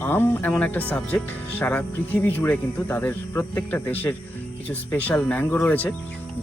আম এমন একটা সাবজেক্ট সারা পৃথিবী জুড়ে কিন্তু তাদের প্রত্যেকটা দেশের কিছু স্পেশাল ম্যাঙ্গো রয়েছে,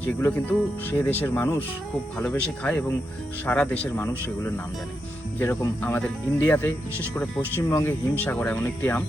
যেগুলো কিন্তু সে দেশের মানুষ খুব ভালোবেসে খায় এবং সারা দেশের মানুষ সেগুলোর নাম জানে। যেরকম আমাদের ইন্ডিয়াতে বিশেষ করে পশ্চিমবঙ্গে হিমসাগর এমন একটি আম,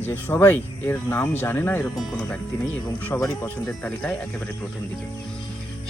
যে সবাই এর নাম জানে না, এরকম কোনো ব্যক্তি নেই এবং সবারই পছন্দের তালিকায় একেবারে প্রথম দিকে।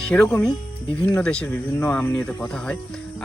সেরকমই বিভিন্ন দেশের বিভিন্ন আম নিয়ে তো কথা হয়।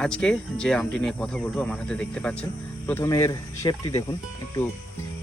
আজকে যে আমটি নিয়ে কথা বলব, আমার হাতে দেখতে পাচ্ছেন। প্রথমে এর শেপটি দেখুন। একটু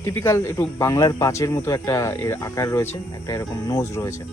টিপিক্যাল একটু বাংলার পাঁচের মতো একটা এর আকার রয়েছে, একটা এরকম নোজ রয়েছে।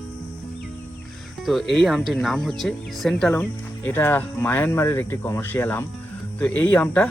তো এই আমটির নাম হচ্ছে সেন্টালন এটা মায়ানমারের একটি কমার্শিয়াল আম। তো এই আমটা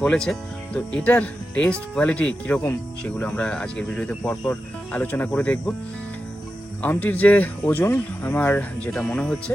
ফলেছে। তো এটার টেস্ট কোয়ালিটি কীরকম, সেগুলো আমরা আজকের ভিডিওতে পরপর আলোচনা করে দেখব। আমটির যে ওজন, আমার যেটা মনে হচ্ছে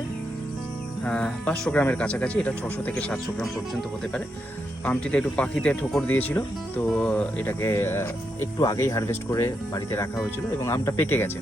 পাঁচশো গ্রামের কাছাকাছি, এটা ছশো থেকে সাতশো গ্রাম পর্যন্ত হতে পারে। আমটিতে একটু পাখিতে ঠোকর দিয়েছিল, তো এটাকে একটু আগেই হারভেস্ট করে বাড়িতে রাখা হয়েছিল এবং আমটা পেকে গেছে।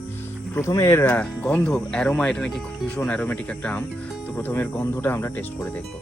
প্রথমে এর গন্ধ অ্যারোমা এটা নাকি খুব ভীষণ অ্যারোমেটিক একটা আম, তো প্রথমে এর গন্ধটা আমরা টেস্ট করে দেখব।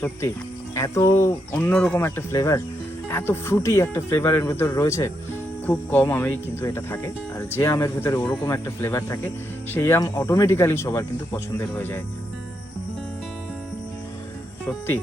সত্যি, এত অন্যরকম একটা ফ্লেভার এত ফ্রুটি একটা ফ্লেভারের ভেতর রয়েছে। খুব কম আমেই কিন্তু এটা থাকে। আর যে আমের ভেতরে ওরকম একটা ফ্লেভার থাকে, সেই আম অটোমেটিক্যালি সবার কিন্তু পছন্দের হয়ে যায়। সত্যি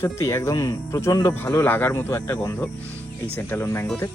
সত্যি, একদম প্রচণ্ড ভালো লাগার মতো একটা গন্ধ এই সেন্টালন ম্যাঙ্গোতে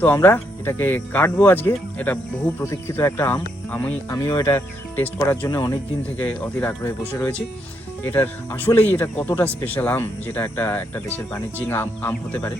তো। আমরা এটাকে কাটবো আজকে। এটা বহু প্রতীক্ষিত একটা আম। আমি, আমিও এটা টেস্ট করার জন্য অনেক দিন থেকে অধীর আগ্রহে বসে রয়েছি। এটার আসলেই এটা কতটা স্পেশাল আম, যেটা একটা একটা দেশের বাণিজ্যিক আম আম হতে পারে।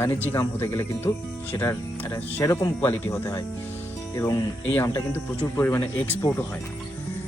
বাণিজ্যিক আম হতে গেলে কিন্তু সেটার একটা সেরকম কোয়ালিটি হতে হয়। এবং এই আমটা কিন্তু প্রচুর পরিমাণে এক্সপোর্টও হয়।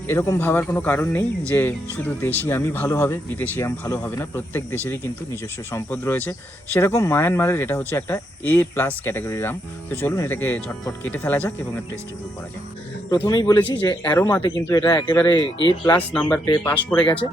এরকম ভাবার কোনো কারণ নেই যে শুধু দেশি আমই ভালো হবে, বিদেশি আম ভালো হবে না, প্রত্যেক দেশেরই কিন্তু নিজস্ব সম্পদ রয়েছে। সেরকম মায়ানমারের এটা হচ্ছে একটা এ প্লাস ক্যাটাগরির আম। তো চলুন এটাকে ঝটপট কেটে ফেলা যাক এবং রিভিউ করা যাক। প্রথমেই বলেছি যে অ্যারোমাতে কিন্তু এটা একেবারে এ প্লাস নাম্বার পেয়ে পাস করে গেছে।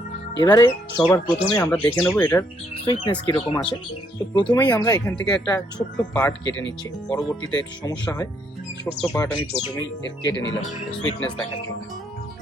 এবারে সবার প্রথমে আমরা দেখে নেব এটার সুইটনেস কীরকম আসে তো প্রথমেই আমরা এখান থেকে একটা ছোট্ট পার্ট কেটে নিচ্ছি। পরবর্তীতে সমস্যা হয়। ছোট্ট পার্ট আমি প্রথমেই এর কেটে নিলাম সুইটনেস দেখার জন্য।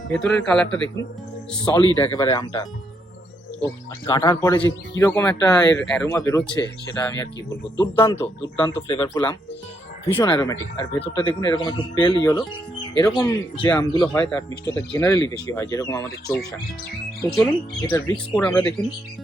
ভেতরের কালারটা দেখুন সলিড একেবারে আমটা। ও আর কাটার পরে যে কীরকম একটা এর অ্যারোমা বেরোচ্ছে, সেটা আমি আর কি বলব? দুর্দান্ত দুর্দান্ত ফ্লেভারফুল আম। ভীষণ অ্যারোমেটিক আর ভেতরটা দেখুন, এরকম একটু পেল ইয়েলো এরকম যে আমগুলো হয় তার মিষ্টতা জেনারেলি বেশি হয়, যেরকম আমাদের চৌষা। তো চলুন, এটার ব্রিক্স স্কোর আমরা দেখে নিই।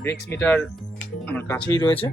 ব্রিক্স মিটার আমার কাছেই রয়েছে।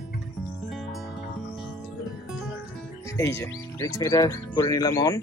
এই যে ব্রিক্স মিটার করে নিলাম অন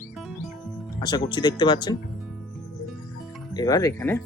আশা করছি দেখতে পাচ্ছেন। এবার এখানে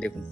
দেখুন।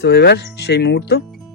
তো এবার সেই মুহূর্ত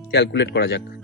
ক্যালকুলেট করা যাক।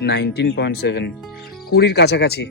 Nineteen point seven. কুড়ির কাছাকাছি।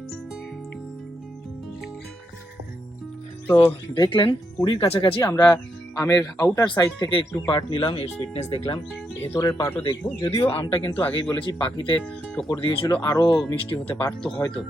তো দেখলেন, কুড়ির কাছাকাছি আমরা আমের আউটার সাইড থেকে একটু পার্ট নিলাম, এর সুইটনেস দেখলাম। ভেতরের পার্টও দেখব। যদিও আমটা কিন্তু আগেই বলেছি, পাখিতে ঠোকর দিয়েছিল আরও মিষ্টি হতে পারতো হয়তো।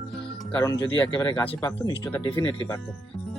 কারণ যদি একেবারে গাছে পাকতো, মিষ্টতা ডেফিনেটলি পারতো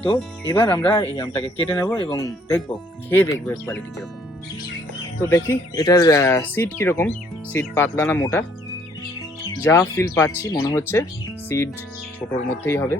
তো এবার আমরা এই আমটাকে কেটে নেব এবং দেখব, খেয়ে দেখব এর কোয়ালিটি কীরকম। তো দেখি, এটার সিড কীরকম? সিড পাতলা না মোটা? যা ফিল পাচ্ছি মনে হচ্ছে সিড ছোটোর মধ্যেই হবে।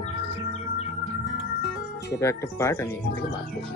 ছোটো একটা পার্ট আমি এখান থেকে বাদ করছি।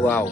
ওয়াও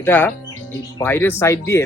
এটা এই বাইরের সাইড দিয়ে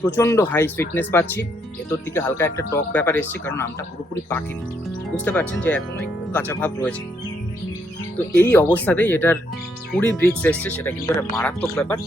প্রচণ্ড হাই সুইটনেস পাচ্ছি। ভেতর দিকে হালকা একটা টক ব্যাপার এসছে, কারণ আমটা পুরোপুরি পাকেনি। বুঝতে পারছেন যে এখনও একটু কাঁচা ভাব রয়েছে। তো এই অবস্থাতেই এটার কুড়ি ব্রিক্স এসছে, সেটা কিন্তু একটা মারাত্মক ব্যাপার।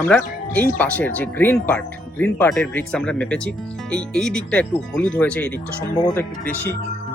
আমরা এই পাশের যে গ্রিন পার্ট গ্রিন পার্টের ব্রিক্স আমরা মেপেছি, এই এই দিকটা একটু হলুদ হয়েছে, এই দিকটা সম্ভবত একটু বেশি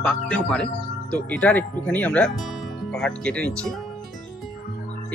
পাকতেও পারে। তো এটার একটুখানি আমরা পার্ট কেটে নিচ্ছি।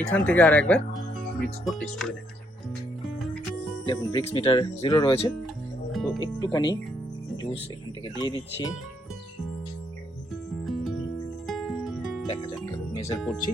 এখান থেকে আর একবার ব্রিক্স ফোর টেস্ট করে দেখা। দেখুন ব্রিক্স মিটার জিরো রয়েছে। তো একটুখানি জুস এখান থেকে দিয়ে দিচ্ছি। দেখা যাক মেজার করছি।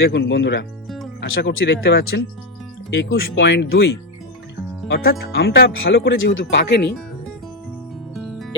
দেখুন বন্ধুরা, আশা করছি দেখতে পাচ্ছেন। একুশ পয়েন্ট দুই, অর্থাৎ আমটা ভালো করে যেহেতু পাকেনি,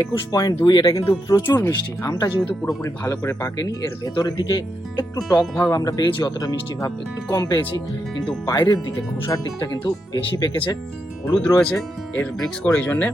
একুশ পয়েন্ট দুই, এটা কিন্তু প্রচুর মিষ্টি। আমটা যেহেতু পুরোপুরি ভালো করে পাকেনি, এর ভেতরের দিকে একটু টক ভাব আমরা পেয়েছি, অতটা মিষ্টি ভাব একটু কম পেয়েছি, কিন্তু বাইরের দিকে, খোসার দিকটা কিন্তু বেশি পেকেছে, হলুদ রয়েছে, এর ব্রিক্স স্কোর এই জন্যে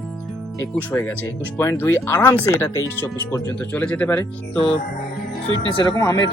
একুশ হয়ে গেছে। একুশ পয়েন্ট দুই, আরামসে এটা তেইশ, চব্বিশ পর্যন্ত চলে যেতে পারে। তো সুইটনেস এরকম, আমের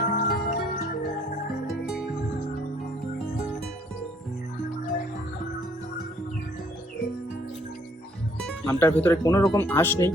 আমটার ভেতরে কোনো রকম আঁশ নেই।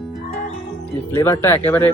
এই ফ্লেভারটা একেবারে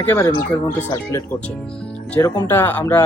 একেবারে মুখের মধ্যে সার্কুলেট করছে। যেরকমটা আমরা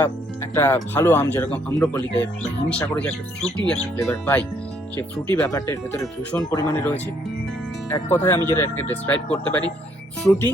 একটা ভালো আম, যেরকম আম্রপলিতে বা হিমসাগরে যে একটা ফ্রুটি একটা ফ্লেভার পাই, সেই ফ্রুটি ব্যাপারটার ভেতরে ভীষণ পরিমাণে রয়েছে। এক কথায় আমি যেটা এটাকে ডেসক্রাইব করতে পারি ফ্রুটি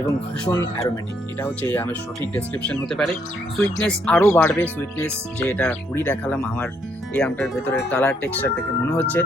এবং ভীষণ অ্যারোমেটিক এটা হচ্ছে এই আমের সঠিক ডেসক্রিপশন হতে পারে। সুইটনেস আরও বাড়বে। সুইটনেস যে এটা কুড়ি দেখালাম, আমার এই আমটার ভেতরের কালার টেক্সচার দেখে মনে হচ্ছে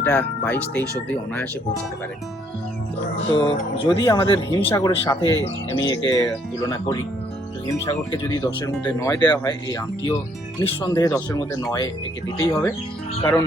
এটা বাইশ তেইশ অব্দি অনায়াসে পৌঁছাতে পারে তো যদি আমাদের হিমসাগরের সাথে আমি একে তুলনা করি, তো হিমসাগরকে যদি দশের মধ্যে নয় দেওয়া হয়, এই আমটিও নিঃসন্দেহে দশের মধ্যে নয় একে দিতেই হবে। কারণ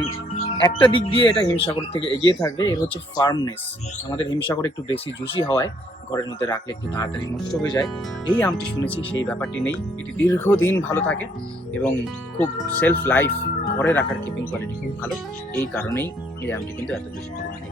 একটা দিক দিয়ে এটা হিমসাগর থেকে এগিয়ে থাকবে, এর হচ্ছে ফার্মনেস আমাদের হিমসাগর একটু বেশি জুসি হওয়ায় ঘরের মধ্যে রাখলে একটু তাড়াতাড়ি নষ্ট হয়ে যায়। এই আমটি শুনেছি, সেই ব্যাপারটি নেই। এটি দীর্ঘদিন ভালো থাকে এবং খুব সেলফ লাইফ ঘরে রাখার কিপিং কোয়ালিটি খুব ভালো। এই কারণেই এই আমটি কিন্তু এত বেশি পরিমাণে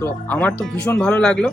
তো আমার তো ভীষণ ভালো লাগল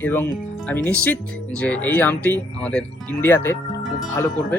এবং আমি নিশ্চিত যে এই আমটি আমাদের ইন্ডিয়াতে খুব ভালো করবে।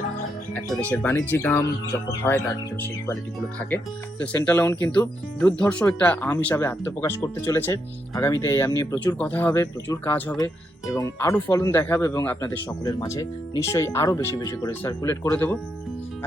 একটা দেশের বাণিজ্যিক আম যখন হয় তার ভিতরে সেই কোয়ালিটিগুলো থাকে। তো সেন্ট্রাল কিন্তু দুর্ধর্ষ একটা আম হিসাবে আত্মপ্রকাশ করতে চলেছে। আগামীতে এই আম নিয়ে প্রচুর কথা হবে, প্রচুর কাজ হবে এবং আরও ফলন দেখাবে এবং আপনাদের সকলের মাঝে নিশ্চয়ই আরও বেশি বেশি করে সার্কুলেট করে দেবো।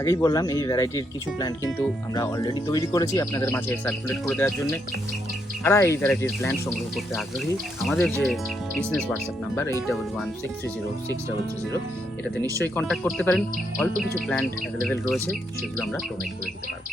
আগেই বললাম, এই ভ্যারাইটির কিছু প্ল্যান্ট কিন্তু আমরা অলরেডি তৈরি করেছি আপনাদের মাঝে সার্কুলেট করে দেওয়ার জন্য। যারা এই ভ্যারাইটির প্ল্যান সংগ্রহ করতে আগ্রহী। আমাদের যে business WhatsApp number eight double one six three zero six double three zero এটাতে নিশ্চয়ই কন্ট্যাক্ট করতে পারেন। অল্প কিছু প্ল্যান্ট অ্যাভেলেবেল রয়েছে, সেগুলো আমরা প্রোভাইড করে দিতে পারব।